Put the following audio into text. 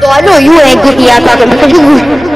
So I know you ain't Goofy out talking because